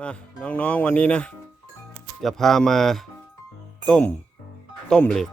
มาน้องๆวันนี้นะ จะพามาต้ม ต้มเหล็ก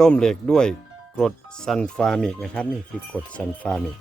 ต้มเหล็กด้วยกรดซันฟามิกนะครับ นี่คือกรดซันฟามิก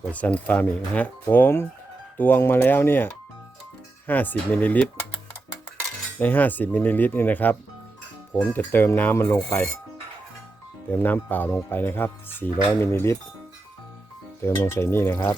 กรดซันฟามิกนะฮะผมตวงมาแล้วเนี่ย 50มิลลิลิตรใน 50มิลลิลิตรนี่นะครับ ผมจะเติมน้ำมันลงไป เติมน้ำเปล่าลงไปนะครับ 400มิลลิลิตรเติมลงใส่นี่นะครับ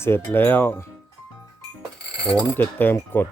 เสร็จแล้ว ผมจะเติมกด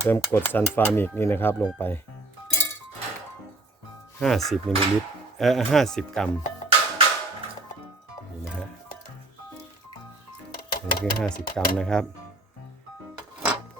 เติมกดซันฟามิกนี่นะครับลงไป 50มิลลิลิตรเอ่อ50 กรัมนี่นะฮะนี่คือ 50 กรัมนะครับ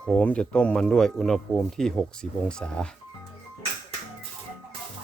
ผมจะต้มมันด้วยอุณหภูมิที่ 60 องศา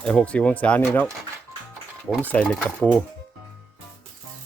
ไอ้60 องศานี่แล้วผมใส่เหล็กตะปู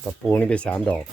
ตะปูนี่ไปสามดอก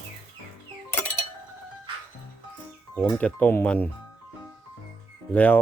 ผมจะต้มมัน แล้ว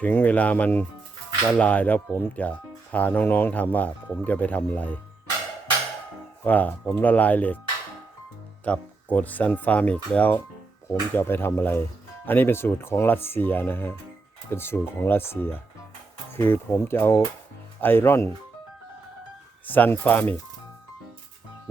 ถึงเวลามันละลายแล้วผมจะพาน้องๆทำว่า ผมจะไปทำอะไร ว่าผมละลายเหล็กกับกดซันฟามิกแล้ว ผมจะไปทำอะไร อันนี้เป็นสูตรของรัสเซียนะฮะ เป็นสูตรของรัสเซีย คือผมจะเอาไอรอนซันฟามิก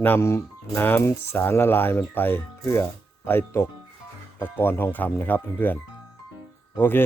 นำน้ำสารละลายมันไปเพื่อไปตก ตะกอนทองคำนะครับเพื่อนๆโอเค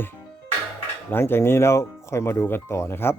หลังจากนี้แล้วค่อยมาดูกันต่อนะครับ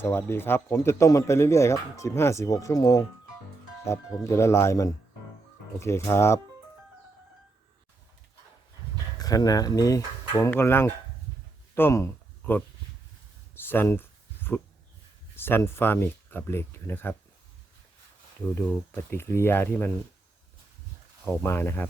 สวัสดีครับ ผมจะต้มมันไปเรื่อยๆครับ15-16 ชั่วโมงครับผมจะละลายมัน โอเคครับ ขณะนี้ผมกำลังต้มกรดซันซันฟามิกกับเหล็กอยู่นะครับ ดูดูปฏิกิริยาที่มันออกมานะครับ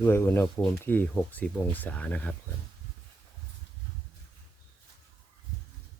ด้วยอุณหภูมิที่ 60 องศานะครับ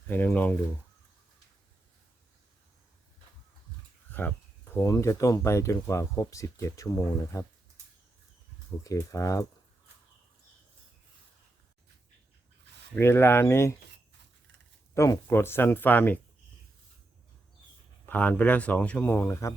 ให้น้องๆดู ครับ ผมจะต้มไปจนกว่าครบ 17 ชั่วโมงนะครับ โอเคครับ เวลานี้ ต้มกรดซันฟามิก ผ่านไปแล้วสองชั่วโมงนะครับ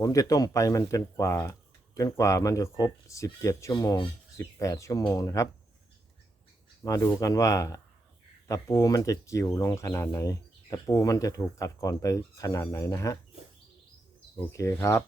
ผมจะต้มไปมันจนกว่าจนกว่ามันจะครบ 17 ชั่วโมง 18 ชั่วโมงนะครับ มาดูกันว่า ตะปูมันจะกิ่วลงขนาดไหน ตะปูมันจะถูกกัดก่อนไปขนาดไหนนะฮะ โอเคครับ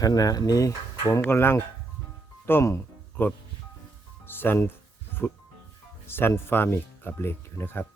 ขณะนี้ผมกำลังต้มกรดซันฟุซันฟามิกกับเหล็กอยู่นะครับ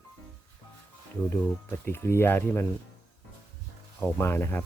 ดูดูปฏิกิริยาที่มัน ออกมานะครับ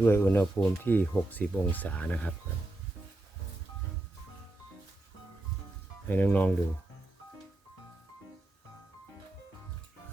ด้วยอุณหภูมิที่ 60 องศานะครับ ให้น้องๆดู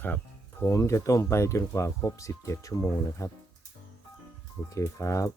ครับ ผมจะต้มไปจนกว่าครบ 17 ชั่วโมงนะครับ โอเคครับ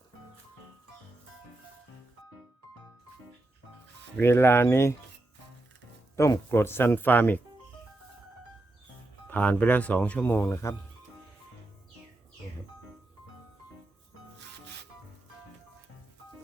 เวลานี้ ต้มกรดซันฟามิก ผ่านไปแล้วสองชั่วโมงนะครับ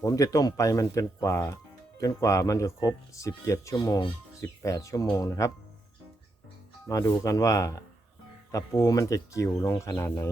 ผมจะต้มไปมันจนกว่า จนกว่ามันจะครบ 17 ชั่วโมง 18 ชั่วโมงนะครับ มาดูกันว่าตะปูมันจะกิ่วลงขนาดไหน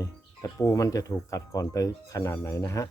ตะปูมันจะถูกกัดก่อนไปขนาดไหนนะฮะ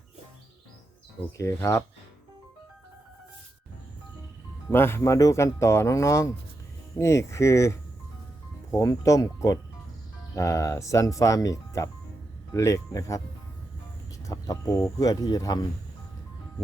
โอเคครับ มา มาดูกันต่อน้องๆ นี่คือผมต้มกดซันฟามิกกับเหล็กนะครับ กับตะปูเพื่อที่จะทำ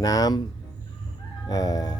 น้ำเอ่อ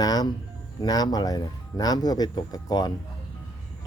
น้ำน้ำอะไรนะน้ำเพื่อไปตกตะกอน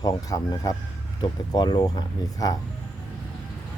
ทองคำนะครับ ตกตะกอนโลหะมีค่า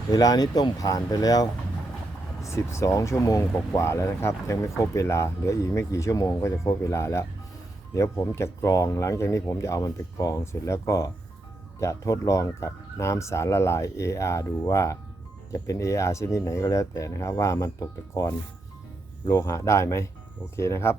เวลานี้ต้มผ่านไปแล้ว 12 ชั่วโมงกว่าๆแล้วนะครับ ยังไม่ครบเวลาเหลืออีกไม่กี่ชั่วโมงก็จะครบเวลาแล้ว เดี๋ยวผมจะกรองหลังจากนี้ผมจะเอามันไปกรองเสร็จแล้วก็จะทดลองกับน้ำสารละลาย AR ดูว่า จะเป็น AR ชนิดไหนก็แล้วแต่นะครับ ว่ามันตกตะกอนโลหะได้ไหมโอเคนะครับ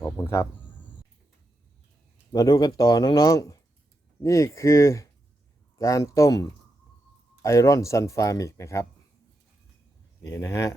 ขอบคุณครับ มาดูกันต่อน้องๆ นี่คือการต้มไอรอนซันฟามิกนะครับ นี่นะฮะ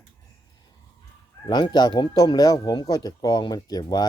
หลังจากผมต้มแล้วผมก็จะกรองมันเก็บไว้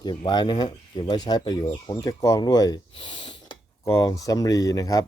เก็บไว้นะฮะ เก็บไว้ใช้ประโยชน์ ผมจะกรองด้วยกรองสำลีนะครับ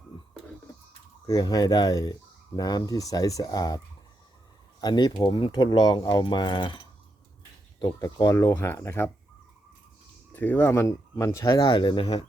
เพื่อให้ได้น้ำที่ใสสะอาด อันนี้ผมทดลองเอามาตกตะกอนโลหะนะครับ ถือว่ามันมันใช้ได้เลยนะฮะ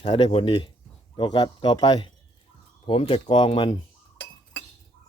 ใช้ได้ผลดีต่อกับต่อไป ผมจะกรองมัน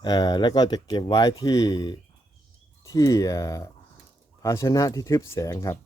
เอ่อแล้วก็จะเก็บไว้ที่ที่ภาชนะที่ทึบแสงครับ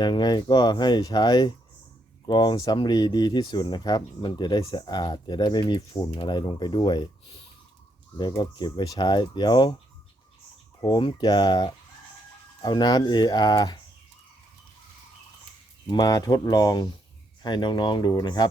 ยังไงก็ให้ใช้กรองสำลีดีที่สุดนะครับ มันจะได้สะอาด จะได้ไม่มีฝุ่นอะไรลงไปด้วย แล้วก็เก็บไว้ใช้ เดี๋ยว ผมจะเอาน้ำ AR มาทดลองให้น้องๆดูนะครับ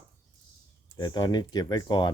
แต่ตอนนี้เก็บไว้ก่อน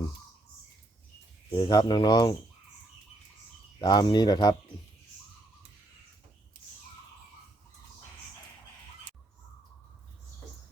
โอเคครับน้องๆ ตามนี้แหละครับ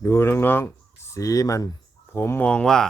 ดูน้องๆ สีมัน ผมมองว่า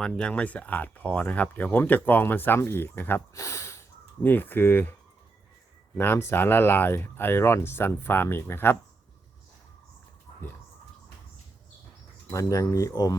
มันยังไม่สะอาดพอนะครับ เดี๋ยวผมจะกรองมันซ้ำอีกนะครับ นี่คือน้ำสารละลายไอรอนซันฟาร์มิกนะครับเนี่ยมันยังมีอม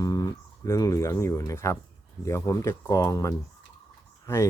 เหลืองๆอยู่นะครับ เดี๋ยวผมจะกรองมันให้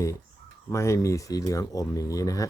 ไม่ให้มีสีเหลืองอมอย่างนี้นะฮะ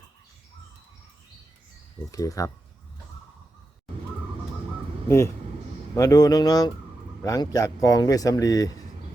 โอเคครับ นี่ มาดูน้องๆ หลังจากกองด้วยสำลี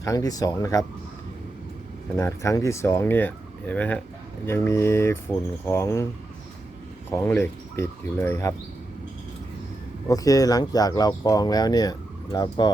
ครั้งที่สองนะครับ ขนาดครั้งที่สองเนี่ยเห็นไหมฮะยังมีฝุ่นของของเหล็กติดอยู่เลยครับ โอเคหลังจากเรากองแล้วเนี่ยเราก็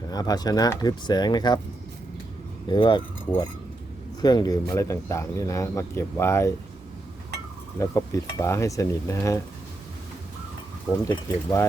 หาภาชนะทึบแสงนะครับ หรือว่าขวดเครื่องดื่มอะไรต่างๆนี่นะมาเก็บไว้ แล้วก็ปิดฝาให้สนิทนะฮะผมจะเก็บไว้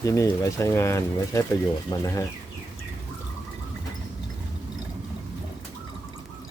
ที่นี่ไว้ใช้งานไว้ใช้ประโยชน์มันนะฮะ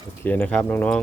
โอเคนะครับน้อง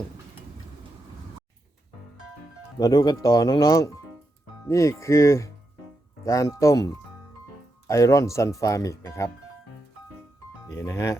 ๆ มาดูกันต่อน้องๆ นี่คือการต้มไอรอนซันฟาร์มิกนะครับนี่นะฮะ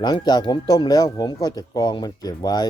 หลังจากผมต้มแล้วผมก็จะกรองมันเก็บไว้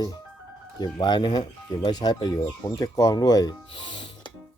เก็บไว้นะฮะเก็บไว้ใช้ประโยชน์ ผมจะกรองด้วย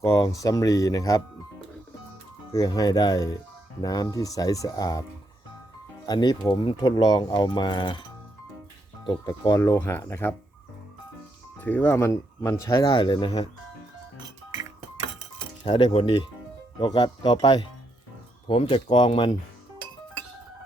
กรองสำลีนะครับ พื่อให้ได้น้ำที่ใสสะอาด อันนี้ผมทดลองเอามาตกตะกอนโลหะนะครับ ถือว่ามันมันใช้ได้เลยนะฮะ ใช้ได้ผลดีต่อกับต่อไป ผมจะกรองมัน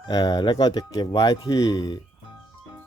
เอ่อแล้วก็จะเก็บไว้ที่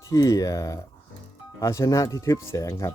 ที่ภาชนะที่ทึบแสงครับ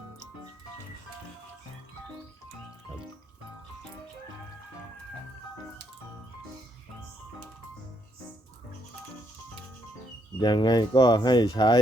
ยังไงก็ให้ใช้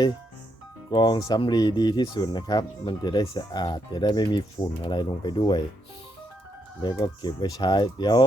กรองสำลีดีที่สุดนะครับ มันจะได้สะอาดจะได้ไม่มีฝุ่นอะไรลงไปด้วย แล้วก็เก็บไว้ใช้ เดี๋ยว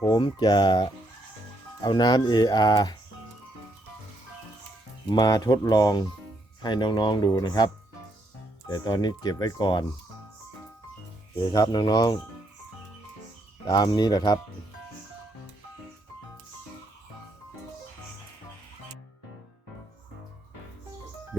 ผมจะเอาน้ำ AR มาทดลองให้น้องๆดูนะครับ แต่ตอนนี้เก็บไว้ก่อนโอเคครับน้องๆ ตามนี้แหละครับ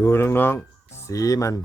ดูน้องๆ สีมัน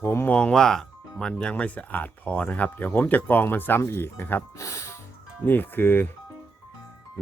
ผมมองว่ามันยังไม่สะอาดพอนะครับ เดี๋ยวผมจะกรองมันซ้ำอีกนะครับ นี่คือ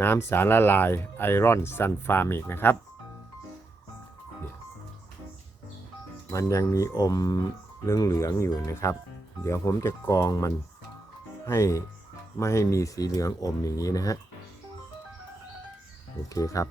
น้ำสารละลายไอรอนซันฟาร์มิกนะครับ มันยังมีอมเหลืองๆอยู่นะครับ เดี๋ยวผมจะกรองมันให้ไม่ให้มีสีเหลืองอมอย่างนี้นะฮะ โอเคครับ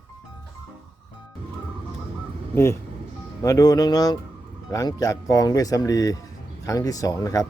นี่ มาดูน้องๆ หลังจากกองด้วยสำลีครั้งที่สองนะครับ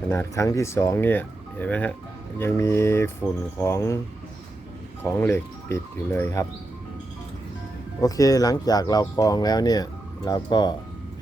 ขนาดครั้งที่สองเนี่ยเห็นไหมฮะยังมีฝุ่นของของเหล็กติดอยู่เลยครับ โอเคหลังจากเรากองแล้วเนี่ยเราก็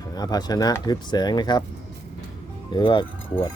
หาภาชนะทึบแสงนะครับ หรือว่าขวด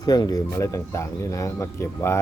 เครื่องดื่มอะไรต่างๆนี่นะมาเก็บไว้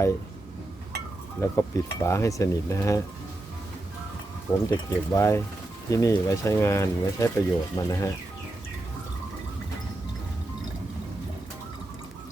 แล้วก็ปิดฝาให้สนิทนะฮะผมจะเก็บไว้ ที่นี่ไว้ใช้งานไว้ใช้ประโยชน์มันนะฮะ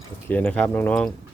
โอเคนะครับน้องๆ